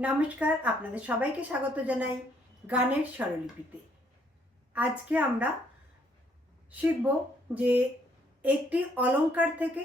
নমস্কার, আপনাদের সবাইকে স্বাগত জানাই গানের স্বরলিপিতে। আজকে আমরা শিখব যে একটি অলঙ্কার থেকে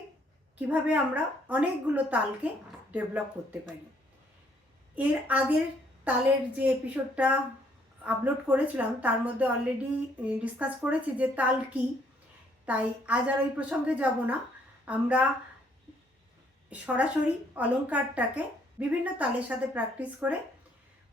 কীভাবে আমরা অনেকগুলো তালকে ডেভেলপ করতে পারি। এর আগের তালের যে এপিসোডটা আপলোড করেছিলাম, তার মধ্যে অলরেডি ডিসকাস করেছি যে তাল কি। তাই আজ আর ওই প্রসঙ্গে যাব না। আমরা সরাসরি অলংকারটাকে বিভিন্ন তালের সাথে প্র্যাকটিস করে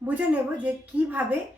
বুঝে নেব যে কীভাবে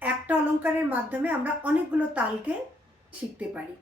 একটা অলংকারের মাধ্যমে আমরা অনেকগুলো তালকে শিখতে পারি।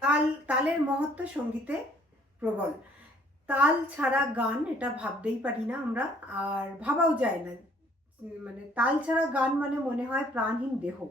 তাল, তালের মহত্ব সঙ্গীতে প্রবল। তাল ছাড়া গান, এটা ভাবতেই পারি না আমরা, আর ভাবাও যায় না। মানে তাল ছাড়া গান মানে মনে হয় প্রাণহীন দেহ।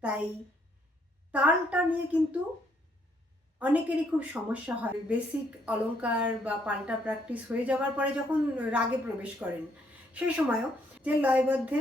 তাই তালটা নিয়ে কিন্তু অনেকেরই খুব সমস্যা হয়। বেসিক অলংকার বা পাল্টা প্র্যাকটিস হয়ে যাওয়ার পরে যখন রাগে প্রবেশ করেন, সেই সময়ও যে লয়বদ্ধে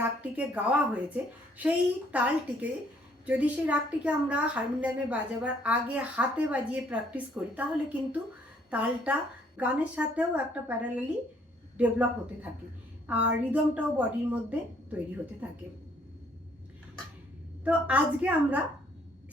রাগটিকে গাওয়া হয়েছে, সেই তালটিকে যদি সেই রাগটিকে আমরা হারমোনিয়ামে বাজাবার আগে হাতে বাজিয়ে প্র্যাকটিস করি, তাহলে কিন্তু তালটা গানের সাথেও একটা প্যারালালি ডেভেলপ হতে থাকে আর রিদমটাও বডির মধ্যে তৈরি হতে থাকে। তো আজকে আমরা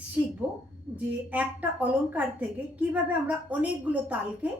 শিখব যে একটা অলঙ্কার থেকে কীভাবে আমরা অনেকগুলো তালকে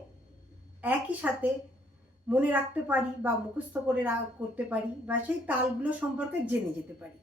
একই সাথে মনে রাখতে পারি বা মুখস্থ করে করতে পারি বা সেই তালগুলো সম্পর্কে জেনে যেতে পারি।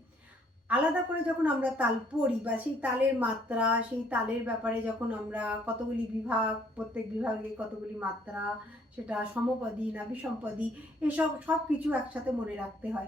আলাদা করে যখন আমরা তাল পড়ি বা সেই তালের মাত্রা, সেই তালের ব্যাপারে যখন আমরা কতগুলি বিভাগ, প্রত্যেক বিভাগে কতগুলি মাত্রা, সেটা সমপদী না বিসম্পদী, এসব সব কিছু একসাথে মনে রাখতে হয়।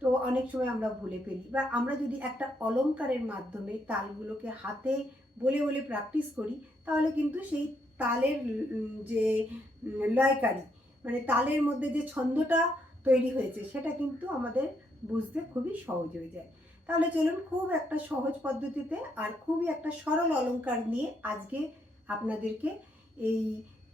তো অনেক সময় আমরা ভুলে ফেলি বা আমরা যদি একটা অলঙ্কারের মাধ্যমে তালগুলোকে হাতে বলে বলে প্র্যাকটিস করি, তাহলে কিন্তু সেই তালের যে লয়কারী মানে তালের মধ্যে যে ছন্দটা তৈরি হয়েছে, সেটা কিন্তু আমাদের বুঝতে খুবই সহজ হয়ে যায়। তাহলে চলুন খুব একটা সহজ পদ্ধতিতে আর খুবই একটা সরল অলঙ্কার নিয়ে আজকে আপনাদেরকে এই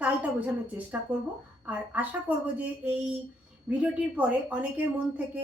তালটা বোঝানোর চেষ্টা করব। আর আশা করব যে এই ভিডিওটির পরে অনেকের মন থেকে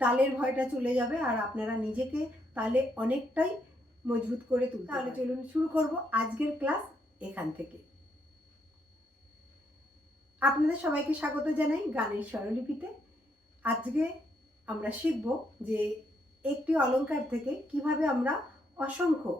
তালের ভয়টা চলে যাবে আর আপনারা নিজেকে তালে অনেকটাই মজবুত করে তুলতে তাহলে চলুন শুরু করব আজকের ক্লাস এখান থেকে। আপনাদের সবাইকে স্বাগত জানাই গানের স্বরলিপিতে। আজকে আমরা শিখব যে একটি অলংকার থেকে কীভাবে আমরা অসংখ্য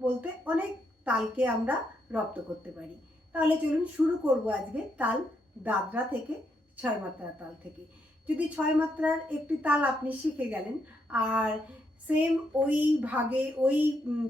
বলতে অনেক তালকে আমরা রপ্ত করতে পারি। তাহলে চলুন শুরু করব আজকে তাল দাদরা থেকে ছয় মাত্রা তাল থেকে। যদি ছয় মাত্রার একটি তাল আপনি শিখে গেলেন আর সেম ওই ভাগে, ওই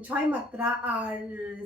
ছয় মাত্রা আর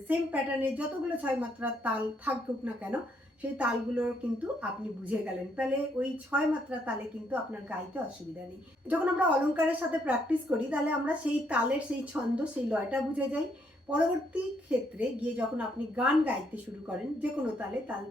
সেম প্যাটার্নের যতগুলো ছয় মাত্রার তাল থাকুক না কেন, সেই তালগুলো কিন্তু আপনি বুঝে গেলেন। তাহলে ওই ছয় মাত্রা তালে কিন্তু আপনার গাইতে অসুবিধা নেই। যখন আমরা অলংকারের সাথে প্র্যাকটিস করি, তাহলে আমরা সেই তালের সেই ছন্দ, সেই লয়টা বুঝে যাই। পরবর্তী ক্ষেত্রে গিয়ে যখন আপনি গান গাইতে শুরু করেন যে কোনো তালে তাল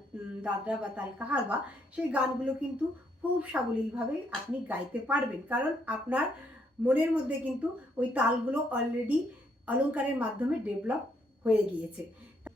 দাদরা বা তাল কাহার বা, সেই গানগুলো কিন্তু খুব সাবলীলভাবে আপনি গাইতে পারবেন। কারণ আপনার মনের মধ্যে কিন্তু ওই তালগুলো অলরেডি অলংকারের মাধ্যমে ডেভেলপ হয়ে গিয়েছে।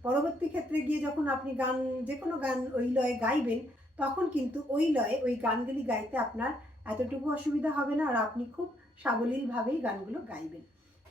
পরবর্তী ক্ষেত্রে গিয়ে যখন আপনি গান যে কোনো গান ওই লয়ে গাইবেন, তখন কিন্তু ওই লয়ে ওই গানগুলি গাইতে আপনার এতটুকু অসুবিধা হবে না আর আপনি খুব সাবলীলভাবেই গানগুলো গাইবেন।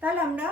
তাহলে আমরা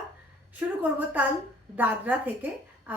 শুরু করব তাল দাদরা থেকে।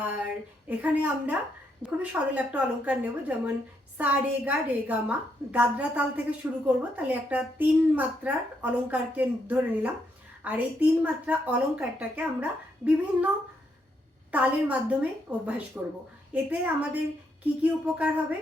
আর এখানে আমরা খুবই সরল একটা অলংকার নেব, যেমন সা, রে, গা রে, গা, মা। দাদরা তাল থেকে শুরু করব, তাহলে একটা তিন মাত্রার অলংকারকে ধরে নিলাম। আর এই তিন মাত্রা অলঙ্কারটাকে আমরা বিভিন্ন তালের মাধ্যমে অভ্যাস করব। এতে আমাদের কি কি উপকার হবে?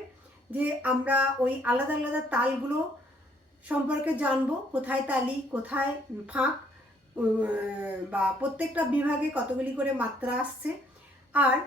যে আমরা ওই আলাদা আলাদা তালগুলো সম্পর্কে জানব, কোথায় তালি, কোথায় ফাঁক বা প্রত্যেকটা বিভাগে কতগুলি করে মাত্রা আসছে। আর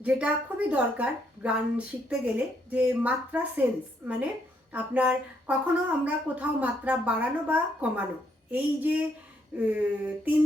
যেটা খুবই দরকার গান শিখতে গেলে, যে মাত্রা সেন্স মানে আপনার কখনো আমরা কোথাও মাত্রা বাড়ানো বা কমানো। এই যে তিন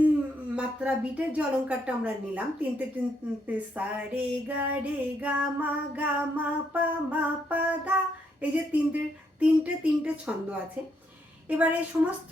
মাত্রা বিটের যে অলঙ্কারটা আমরা নিলাম, তিনটে তিনটে সা, রে, গা রে, গা, মা গা, মা, পা মা, পা, দা, এই যে তিনটে তিনটে তিনটে ছন্দ আছে। এবারে সমস্ত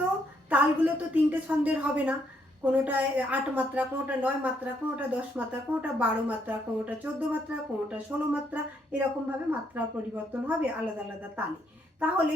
তালগুলো তো তিনটে ছন্দের হবে না। কোনোটা আট মাত্রা, কোনোটা নয় মাত্রা, কোনোটা দশ মাত্রা, কোনোটা বারো মাত্রা, কোনোটা চোদ্দ মাত্রা, কোনোটা ষোলো মাত্রা, এরকমভাবে মাত্রা পরিবর্তন হবে আলাদা আলাদা তালে। তাহলে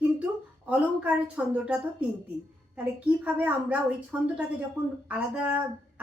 কিন্তু অলংকারের ছন্দটা তো তিন তিন। তাহলে কীভাবে আমরা ওই ছন্দটাকে যখন আলাদা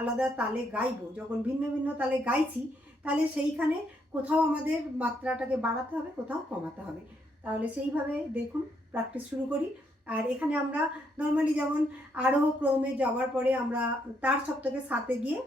আলাদা তালে গাইবো, যখন ভিন্ন ভিন্ন তালে গাইছি, তাহলে সেইখানে কোথাও আমাদের মাত্রাটাকে বাড়াতে হবে, কোথাও কমাতে হবে। তাহলে সেইভাবে দেখুন প্র্যাকটিস শুরু করি। আর এখানে আমরা নর্মালি যেমন আরোহ ক্রমে যাওয়ার পরে আমরা তার সপ্তকে সাথে গিয়ে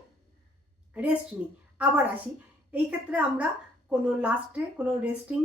রেস্ট নিই। আবার আসি। এই ক্ষেত্রে আমরা কোনো লাস্টে কোনো রেস্টিং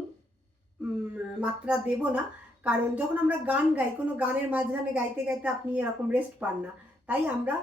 মাত্রা দেব না। কারণ যখন আমরা গান গাই, কোনো গানের মাঝখানে গাইতে গাইতে আপনি এরকম রেস্ট পান না। তাই আমরা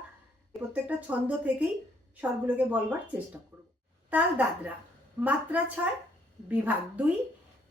প্রত্যেকটা ছন্দ থেকেই স্বরগুলোকে বলবার চেষ্টা করব। তাল দাদরা, মাত্রা ছয়, বিভাগ দুই,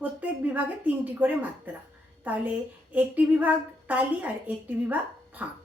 প্রত্যেক বিভাগে তিনটি করে মাত্রা। তাহলে একটি বিভাগ তালি আর একটি বিভাগ ফাঁক।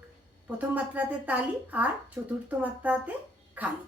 প্রথম মাত্রাতে তালি আর চতুর্থ মাত্রাতে খালি।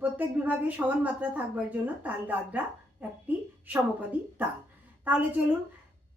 প্রত্যেক বিভাগে সমান মাত্রা থাকবার জন্য তাল দাদরা একটি সমপদী তাল। তাহলে চলুন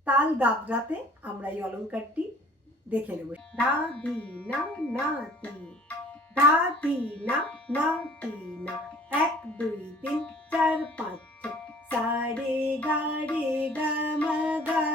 তাল দাদরাতে আমরা এই অলঙ্কারটি দেখে নেব। দা দি না না না না না। এক, দুই, তিন, চার, পাঁচ। ছয় সা রে গা রে গা মা গা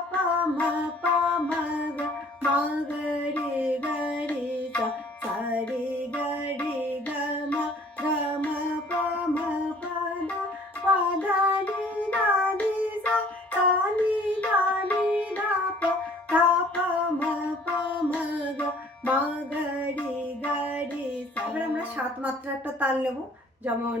যেমন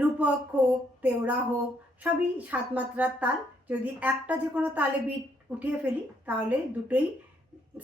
রূপক হোক, তেওড়া হোক, সবই সাত মাত্রার তাল। যদি একটা যে কোনো তালে বিট উঠিয়ে ফেলি, তাহলে দুটোই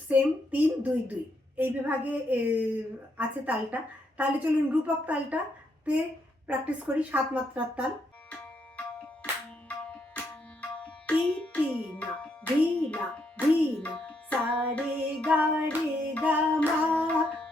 সেম তিন, দুই দুই। এই বিভাগে আছে তালটা। তাহলে চলুন রূপক তালটাতে প্র্যাকটিস করি সাত মাত্রার তাল। না রে, গা রে, গা, মা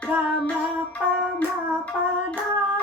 গা, মা, পা মা, পা দা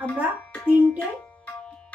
আমরা তিনটে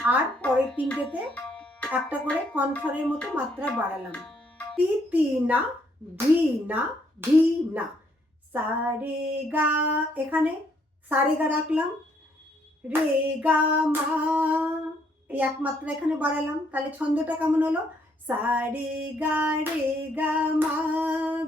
আর পরের তিনটেতে একটা করে কনফারের মতো মাত্রা বাড়ালাম। তি তি না ধি না ধি না। সারে গা, এখানে সারে গা রাখলাম। রে গা মা। এই এক মাত্রা এখানে বাড়ালাম। তাহলে ছন্দটা কেমন হলো? সারে গা রে গা মা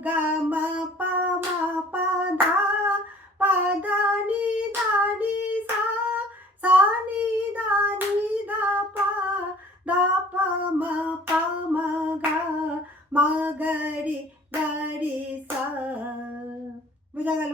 গা মা পা মা পা দা পা দা নি দা নি সা সা নি দা নি দা পা দা পা মা পা মা গা মা গা রে গা রে সা। বোঝা গেল?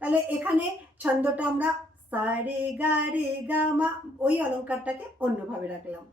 তাহলে এখানে ছন্দটা আমরা সা রে গা রে গা মা ওই অলংকারটাকে অন্যভাবে রাখলাম।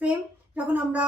সেম যখন আমরা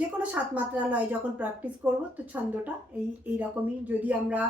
যে কোনো সাত মাত্রা লয় যখন প্র্যাকটিস করব, তো ছন্দটা এই এই রকমই। যদি আমরা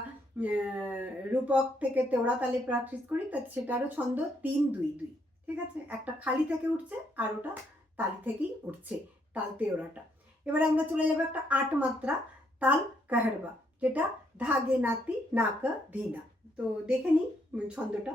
রূপক থেকে তেওড়া তালে প্র্যাকটিস করি, তা সেটারও ছন্দ তিন, দুই দুই। ঠিক আছে? একটা খালি থেকে উঠছে, আর ওটা তালি থেকেই উঠছে, তাল তেওড়াটা। এবারে আমরা চলে যাব একটা আট মাত্রা তাল কাহেরবা, যেটা ধাগে নাতি নাক ধিনা। তো দেখে নিই ছন্দটা।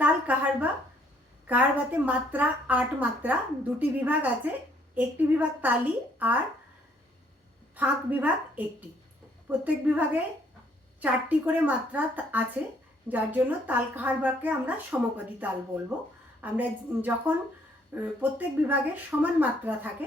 তাল কাহারবা কাহারবাতে মাত্রা, আট মাত্রা, দুটি বিভাগ আছে, একটি বিভাগ তালি আর ফাঁক বিভাগ একটি। প্রত্যেক বিভাগে চারটি করে মাত্রা আছে, যার জন্য তাল কাহারবাকে আমরা সমপদী তাল বলব। আমরা যখন প্রত্যেক বিভাগে সমান মাত্রা থাকে,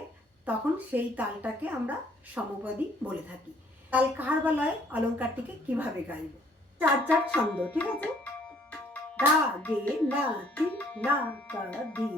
তখন সেই তালটাকে আমরা সমপদী বলে থাকি। তাল কাহারবা লয় অলংকারটিকে কীভাবে গাইব? চার চার ছন্দ, ঠিক আছে? ধা গে না তি না ক দি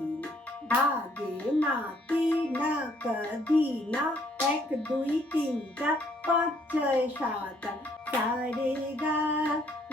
ধা গে না তি না ক দি না এক দুই তিন চার পাঁচ ছয় সাত আট সা রে গা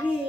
রে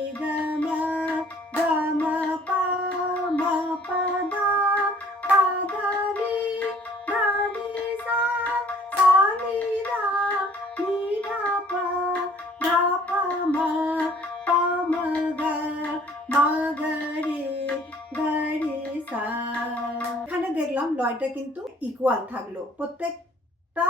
দেখলাম লয়টা কিন্তু ইকুয়াল থাকল। প্রত্যেকটা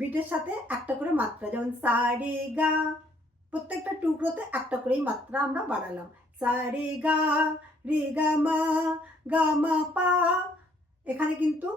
বিটের সাথে একটা করে মাত্রা, যেমন সা রে গা, প্রত্যেকটা টুকরোতে একটা করেই মাত্রা আমরা বাড়ালাম। সা রে গা রে গা মা গা মা পা, এখানে কিন্তু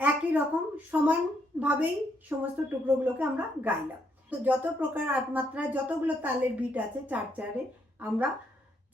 একই রকম সমানভাবেই সমস্ত টুকরোগুলোকে আমরা গাইলাম। তো যত প্রকার আট মাত্রা যতগুলো তালের বিট আছে চার চারে আমরা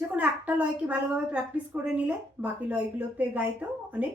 যে কোনো একটা লয়কে ভালোভাবে প্র্যাকটিস করে নিলে বাকি লয়গুলোতে গাইতেও অনেক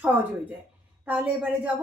সহজ হয়ে যায়। তাহলে এবারে যাব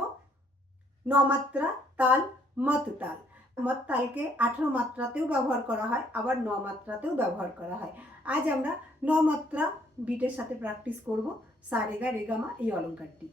নমাত্রা তাল, মত তাল। মত তালকে আঠেরো মাত্রাতেও ব্যবহার করা হয়, আবার ন মাত্রাতেও ব্যবহার করা হয়। আজ আমরা ন মাত্রা বিটের সাথে প্র্যাকটিস করব সারেগা রেগামা এই অলঙ্কারটি।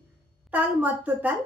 তাল, মত্ত তাল,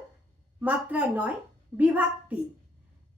মাত্রা নয়, বিভাগ তিন।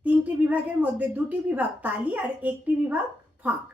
তিনটি বিভাগের মধ্যে দুটি বিভাগ তালি আর একটি বিভাগ ফাঁক।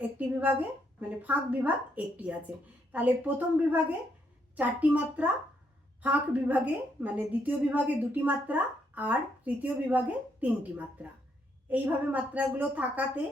একটি বিভাগে মানে ফাঁক বিভাগ একটি আছে। তাহলে প্রথম বিভাগে চারটি মাত্রা, ফাঁক বিভাগে মানে দ্বিতীয় বিভাগে দুটি মাত্রা আর তৃতীয় বিভাগে তিনটি মাত্রা। এইভাবে মাত্রাগুলো থাকাতে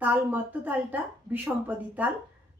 তাল মত্ত তালটা বিষম্পদী তাল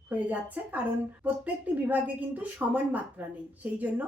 হয়ে যাচ্ছে, কারণ প্রত্যেকটি বিভাগে কিন্তু সমান মাত্রা নেই। সেই জন্য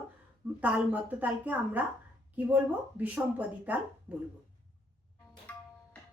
তাল মত্ত তালকে আমরা কি বলব? বিষম্পদী তাল বলব।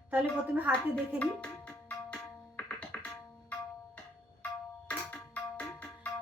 তাহলে প্রথমে হাতে দেখে নিই।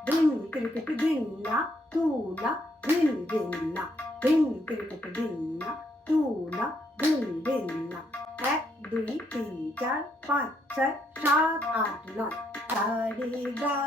দিন ক্রিকেট দিন না তু না দিন দিন না দিন ক্রিকেট দিন না তু না দিন দিন না এক দুই তিন চার পাঁচ ছয় সাত আট নয় সা রে গা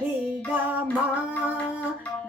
রে গা মা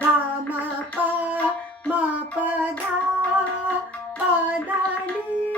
গা মা পা মা পা ধা পা ধা নি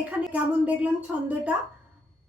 এখানে কেমন দেখলাম ছন্দটা?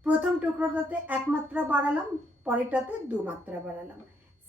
প্রথম টুকরোটাতে এক মাত্রা বাড়ালাম, পরেরটাতে দু মাত্রা বাড়ালাম।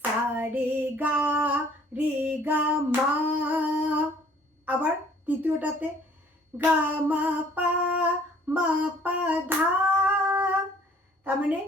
সা, রে, গা রে, গা, মা। আবার তৃতীয়টাতে গা, মা, পা মা, পা, ধা। তার মানে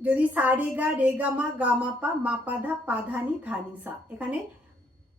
যদি সা, রে, গা রে, গা, মা গা, মা, পা মা, পা, ধা, পা ধানি ধানি সা। এখানে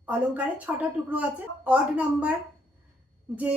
অলঙ্কারে ছটা টুকরো আছে। অড নাম্বার যে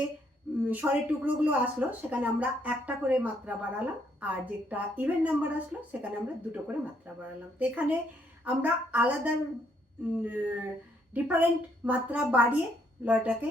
স্বরের টুকরোগুলো আসলো, সেখানে আমরা একটা করে মাত্রা বাড়ালাম, আর যেটা ইভেন নাম্বার আসলো, সেখানে আমরা দুটো করে মাত্রা বাড়ালাম। তো এখানে আমরা আলাদা ডিফারেন্ট মাত্রা বাড়িয়ে লয়টাকে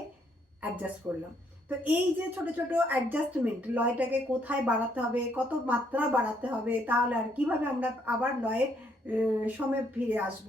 অ্যাডজাস্ট করলাম। তো এই যে ছোট ছোট অ্যাডজাস্টমেন্ট লয়টাকে কোথায় বাড়াতে হবে, কত মাত্রা বাড়াতে হবে, তাহলে আর কীভাবে আমরা আবার লয়ের সময় ফিরে আসব?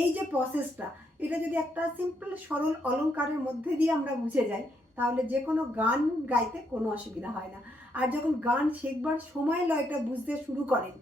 এই যে প্রসেসটা এটা যদি একটা সিম্পল সরল অলংকারের মধ্যে দিয়ে আমরা বুঝে যাই তাহলে যে কোনো গান গাইতে কোনো অসুবিধা হয় না। আর যখন গান শেখবার সময় লয়টা বুঝতে শুরু করেন,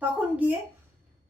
তখন গিয়ে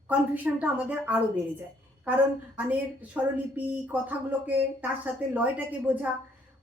কনফিউশনটা আমাদের আরও বেড়ে যায়। কারণ গানের স্বরলিপি, কথাগুলোকে, তার সাথে লয়টাকে বোঝা,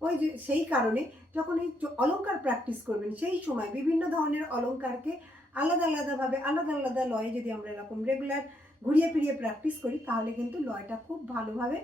ওই যে সেই কারণে যখন এই অলংকার প্র্যাকটিস করবেন, সেই সময় বিভিন্ন ধরনের অলংকারকে আলাদা আলাদাভাবে, আলাদা আলাদা লয়ে যদি আমরা এরকম রেগুলার ঘুরিয়ে ফিরিয়ে প্র্যাকটিস করি, তাহলে কিন্তু লয়টা খুব ভালোভাবে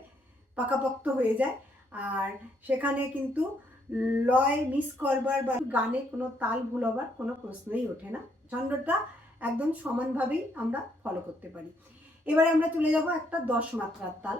পাকাপোক্ত হয়ে যায়। আর সেখানে কিন্তু লয়, মিস করবার বা গানে কোনো তাল ভুল হবার কোনো প্রশ্নই ওঠে না। ছন্দটা একদম সমানভাবেই আমরা ফলো করতে পারি। এবারে আমরা চলে যাব একটা দশ মাত্রার তাল।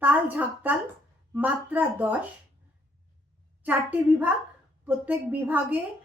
তাল ঝাঁকতাল মাত্রা দশ। চারটি বিভাগ, প্রত্যেক বিভাগে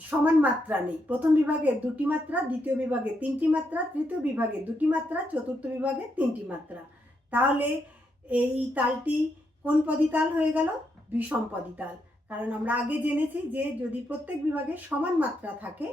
সমান মাত্রা নেই। প্রথম বিভাগে দুটি মাত্রা, দ্বিতীয় বিভাগে তিনটি মাত্রা, তৃতীয় বিভাগে দুটি মাত্রা, চতুর্থ বিভাগে তিনটি মাত্রা। তাহলে এই তালটি কোন পদী তাল হয়ে গেল? বিষমপদী তাল। কারণ আমরা আগে জেনেছি যে যদি প্রত্যেক বিভাগে সমান মাত্রা থাকে,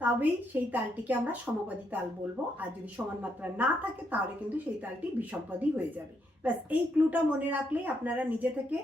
তবেই সেই তালটিকে আমরা সমপদী তাল বলব। আর যদি সমান মাত্রা না থাকে, তাহলে কিন্তু সেই তালটি বিষমপদী হয়ে যাবে। ব্যাস, এই ক্লুটা মনে রাখলেই আপনারা নিজে থেকে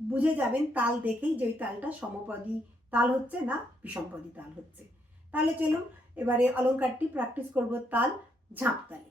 বুঝে যাবেন, তাল দেখেই যে ওই তালটা সমপদী তাল হচ্ছে না বিষমপদী তাল হচ্ছে। তাহলে চলুন, এবারে অলঙ্কারটি প্র্যাকটিস করব তাল ঝাঁপতালে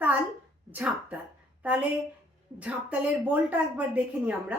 তাল ঝাঁপতাল। তাহলে ঝাঁপতালের বোলটা একবার দেখে নিই আমরা।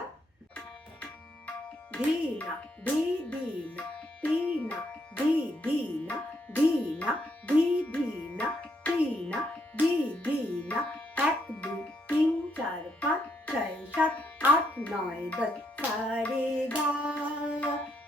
ধি না ধি ধি না তি না ধি ধি না ধি না ধি ধি না তি না ধি ধি না এক, দুই, তিন, চার, পাঁচ, ছয়, সাত, আট, নয়, দশ। সা রে, গা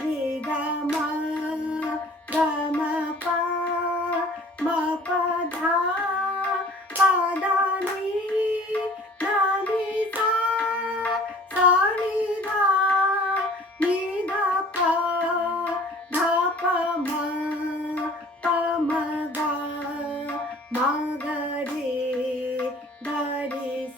রে, গা, মা গা, মা, পা মা, পা, ধা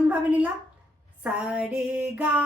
গা রে সা তাহলে এখানে কেমন ভাবে নিলাম? সা রে গা।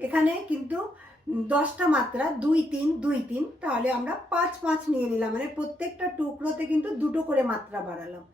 এখানে কিন্তু দশটা মাত্রা, দুই তিন দুই তিন, তাহলে আমরা পাঁচ পাঁচ নিয়ে নিলাম। মানে প্রত্যেকটা টুকরোতে কিন্তু দুটো করে মাত্রা বাড়ালাম।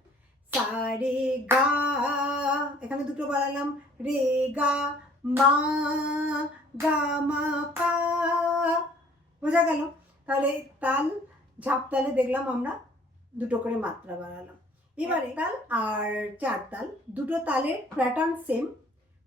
সা রে গা। এখানে দুটো বাড়ালাম। রে গা, মা গা, মা, পা। বোঝা গেল? তাহলে তাল, ঝাপ তালে দেখলাম আমরা দুটো করে মাত্রা বাড়ালাম। এবারে তাল আর চার তাল, দুটো তালের প্যাটার্ন সেম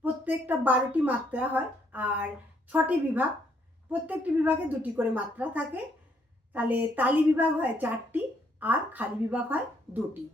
প্রত্যেকটা বারোটি মাত্রা হয় আর ছটি বিভাগ, প্রত্যেকটি বিভাগে দুটি করে মাত্রা থাকে। তাহলে তালি বিভাগ হয় চারটি আর খালি বিভাগ হয় দুটি।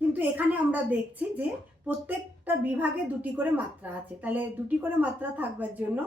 কিন্তু এখানে আমরা দেখছি যে প্রত্যেকটা বিভাগে দুটি করে মাত্রা আছে। তাহলে দুটি করে মাত্রা থাকবার জন্য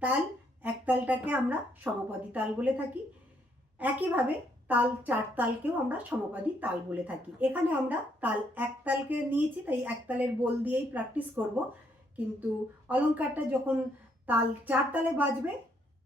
তাল, এক তালটাকে আমরা সমপদী তাল বলে থাকি। একইভাবে তাল, চার তালকেও আমরা সমপাদী তাল বলে থাকি। এখানে আমরা তাল এক তালকে নিয়েছি, তাই এক তালের বোল দিয়েই প্র্যাকটিস করব। কিন্তু অলংকারটা যখন তাল চার তালে বাজবে,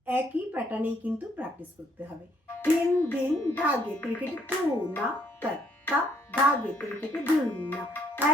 একই প্যাটার্নেই কিন্তু প্র্যাকটিস করতে হবে। তিন দিন ধাগে ক্রিকেটে টু না, তা ধাগে ক্রিকেটে দুন না।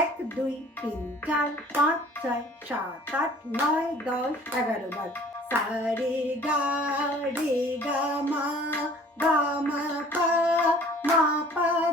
এক, দুই, তিন, চার, পাঁচ, ছয়, সাত, আট, নয়, দশ, এগারো বার। সা, রে, গা রে, গা, মা গা মা পা মা পা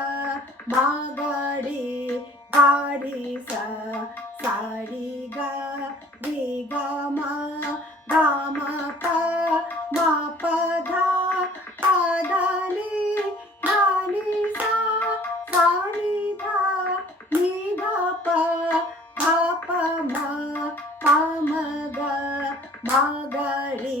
গা রে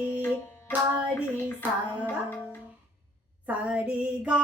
সা সা রে গা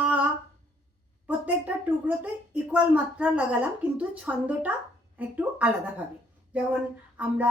প্রত্যেকটা টুকরোতে ইকুয়াল মাত্রা লাগালাম কিন্তু ছন্দটা একটু আলাদাভাবে। যেমন আমরা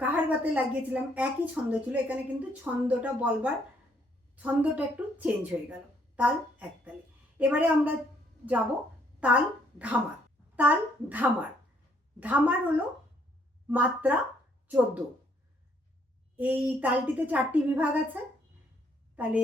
কাহার বাতে লাগিয়েছিলাম একই ছন্দ ছিল এখানে কিন্তু ছন্দটা বলবার ছন্দটা একটু চেঞ্জ হয়ে গেল। তাল এক তালে এবারে আমরা যাব তাল ধামার তাল ধামার ধামার হলো মাত্রা চোদ্দ। এই তালটিতে চারটি বিভাগ আছে। তাহলে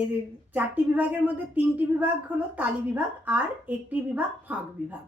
চারটি বিভাগের মধ্যে তিনটি বিভাগ হলো তালি বিভাগ আর একটি বিভাগ ফাঁক বিভাগ।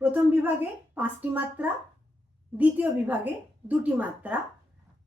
প্রথম বিভাগে পাঁচটি মাত্রা, দ্বিতীয় বিভাগে দুটি মাত্রা,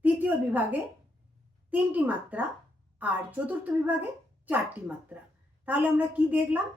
তৃতীয় বিভাগে তিনটি মাত্রা আর চতুর্থ বিভাগে চারটি মাত্রা। তাহলে আমরা কি দেখলাম?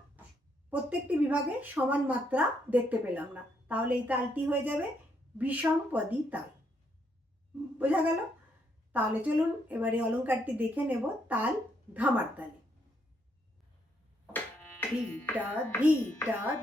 প্রত্যেকটি বিভাগে সমান মাত্রা দেখতে পেলাম না। তাহলে এই তালটি হয়ে যাবে বিষম পদী তাল। বোঝা গেল? তাহলে চলুন এবারে অলংকারটি দেখে নেব তাল ধামার তালে।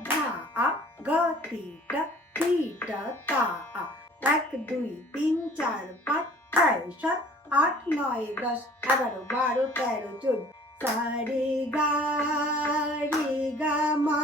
ধা, আ, গা তিটা তিটা তা, আ। এক, দুই, তিন, চার, পাঁচ, ছয়, সাত, আট, নয়, দশ, এগারো, বারো, তেরো, চোদ্দ। সা, রে, গা রে, গা, মা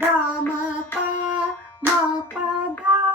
গা, মা, পা মা, পা ধা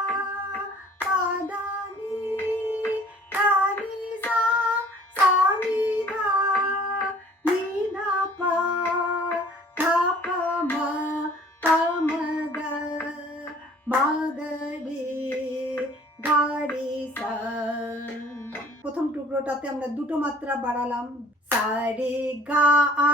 দুটো মাত্রা বাড়ালাম। সা, রে, গা, আ,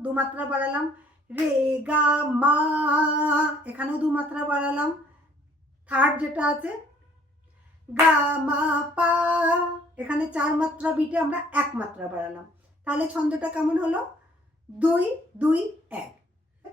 দু মাত্রা বাড়ালাম। রে, গা, মা, এখানেও দু মাত্রা বাড়ালাম। থার্ড যেটা আছে, গা, মা, পা, এখানে চার মাত্রা বিটে আমরা এক মাত্রা বাড়ালাম। তাহলে ছন্দটা কেমন হলো? দুই দুই, এক।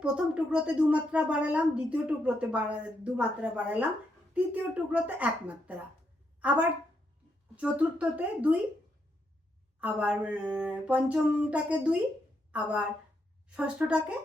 প্রথম টুকরোতে দু মাত্রা বাড়ালাম, দ্বিতীয় টুকরোতে বাড়া, দু মাত্রা বাড়ালাম, তৃতীয় টুকরোতে এক মাত্রা। আবার চতুর্থতে দুই আবার পঞ্চমটাকে দুই আবার ষষ্ঠটাকে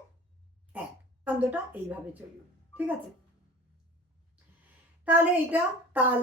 এক। ছন্দটা এইভাবে চলল ঠিক আছে? তাহলে এটা তাল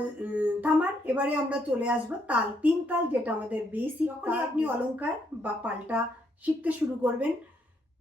থামার। এবারে আমরা চলে আসব তাল তিন তাল যেটা আমাদের বেশি যখনই আপনি অলংকার বা পাল্টা শিখতে শুরু করবেন।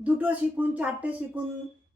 দুটো শিখুন চারটে শিখুন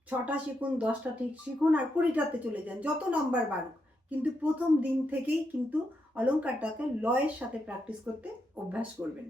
ছটা শিখুন দশটা ঠিক শিখুন আর কুড়িটাতে চলে যান যত নাম্বার বাড়ুক। কিন্তু প্রথম দিন থেকেই কিন্তু অলংকারটাকে লয়ের সাথে প্র্যাকটিস করতে অভ্যাস করবেন।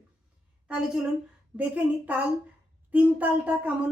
তাহলে চলুন দেখে নিই তাল, তিন তালটা কেমন?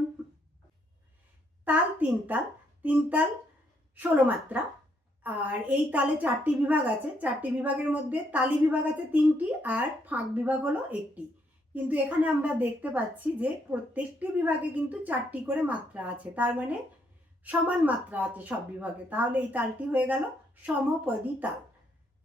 তাল তিন তাল তিন তাল ষোলো মাত্রা। আর এই তালে চারটি বিভাগ আছে। চারটি বিভাগের মধ্যে তালি বিভাগ আছে তিনটি আর ফাঁক বিভাগ হলো একটি। কিন্তু এখানে আমরা দেখতে পাচ্ছি যে প্রত্যেকটি বিভাগে কিন্তু চারটি করে মাত্রা আছে। তার মানে সমান মাত্রা আছে সব বিভাগে। তাহলে এই তালটি হয়ে গেল সমপদী তাল।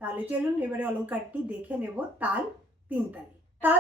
তাহলে চলুন এবারে অলংকারটি দেখে নেব তাল তিন তালি।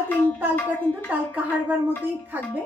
তিন, তালটা কিন্তু তাল কাহারবার মতোই থাকবে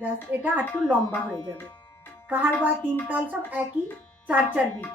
জাস্ট এটা একটু লম্বা হয়ে যাবে। কাহারবা তিন তাল সব একই, চার চার বিট।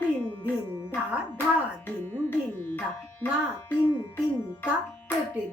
দিন দিন ধা ধা দিন দিন ধা, না, তিন তিন, তা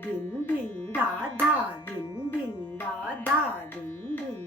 দিন দিন ধা ধা দিন দিন ধা ধা দিন দিন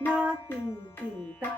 না, তিন তিন, তা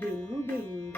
দিন দিন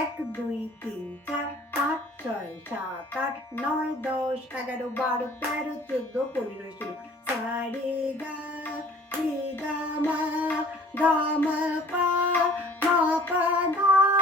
এক, দুই, তিন, চার ছয় সাত আট নয় দশ, এগারো, বারো, তেরো, চোদ্দ, পনেরো, ষোলো। সারে গা, রে, গা, মা গা, মা, পা মা, পা ধা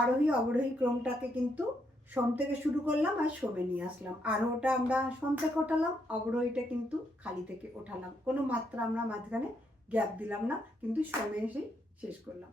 আরোহী অবরোহী ক্রমটাকে কিন্তু সোম থেকে শুরু করলাম আর সোমে নিয়ে আসলাম। আরোহটা আমরা সোম থেকে ওঠালাম, অবরোহীটা কিন্তু খালি থেকে ওঠালাম। কোনো মাত্রা আমরা মাঝখানে গ্যাপ দিলাম না, কিন্তু সোমে এসে শেষ করলাম।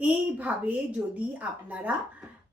এইভাবে যদি আপনারা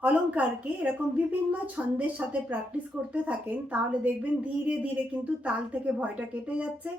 অলঙ্কারকে এরকম বিভিন্ন ছন্দের সাথে প্র্যাকটিস করতে থাকেন, তাহলে দেখবেন ধীরে ধীরে কিন্তু তাল থেকে ভয়টা কেটে যাচ্ছে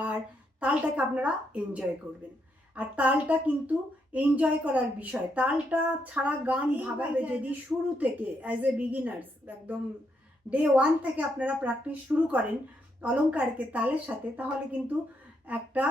আর তালটাকে আপনারা এনজয় করবেন। আর তালটা কিন্তু এনজয় করার বিষয়। তালটা ছাড়া গান ভাবাবে যদি শুরু থেকে অ্যাজ এ বিগিনার্স একদম ডে ওয়ান থেকে আপনারা প্র্যাকটিস শুরু করেন অলঙ্কারকে তালের সাথে তাহলে কিন্তু একটা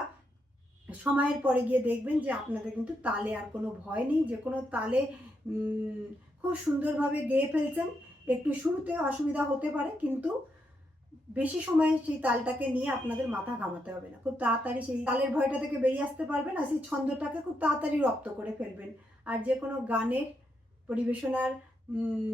সময়ের পরে গিয়ে দেখবেন যে আপনাদের কিন্তু তালে আর কোনো ভয় নেই। যে কোনো তালে খুব সুন্দরভাবে গেয়ে ফেলছেন। একটু শুরুতে অসুবিধা হতে পারে কিন্তু বেশি সময় সেই তালটাকে নিয়ে আপনাদের মাথা ঘামাতে হবে না। খুব তাড়াতাড়ি সেই তালের ভয়টা থেকে বেরিয়ে আসতে পারবেন আর সেই ছন্দটাকে খুব তাড়াতাড়ি রপ্ত করে ফেলবেন। আর যে কোনো গানের পরিবেশনার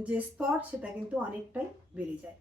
যে স্তর সেটা কিন্তু অনেকটাই বেড়ে যায়।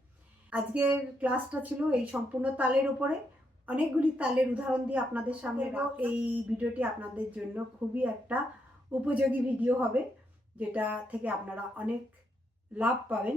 আজকের ক্লাসটা ছিল এই সম্পূর্ণ তালের উপরে। অনেকগুলি তালের উদাহরণ দিয়ে আপনাদের সামনে। এই ভিডিওটি আপনাদের জন্য খুবই একটা উপযোগী ভিডিও হবে যেটা থেকে আপনারা অনেক লাভ পাবেন।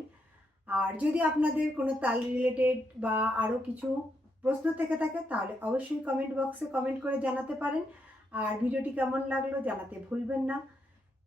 আর যদি আপনাদের কোনো তাল রিলেটেড বা আরও কিছু প্রশ্ন থেকে থাকে তাহলে অবশ্যই কমেন্ট বক্সে কমেন্ট করে জানাতে পারেন। আর ভিডিওটি কেমন লাগল জানাতে ভুলবেন না।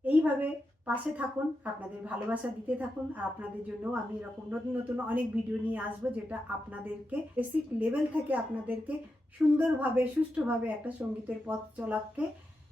এইভাবে পাশে থাকুন আপনাদের ভালোবাসা দিতে থাকুন। আর আপনাদের জন্য আমি এরকম নতুন নতুন অনেক ভিডিও নিয়ে আসব যেটা আপনাদেরকে বেসিক লেভেল থেকে আপনাদেরকে সুন্দরভাবে সুষ্ঠুভাবে একটা সঙ্গীতের পথ চলাকে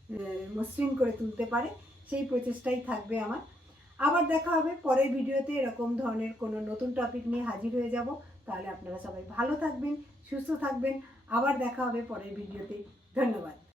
আহ, মসৃণ করে তুলতে পারে। সেই প্রচেষ্টাই থাকবে আমার। আবার দেখা হবে পরের ভিডিওতে এরকম ধরনের কোনো নতুন টপিক নিয়ে হাজির হয়ে যাব। তাহলে আপনারা সবাই ভালো থাকবেন, সুস্থ থাকবেন। আবার দেখা হবে পরের ভিডিওতে। ধন্যবাদ।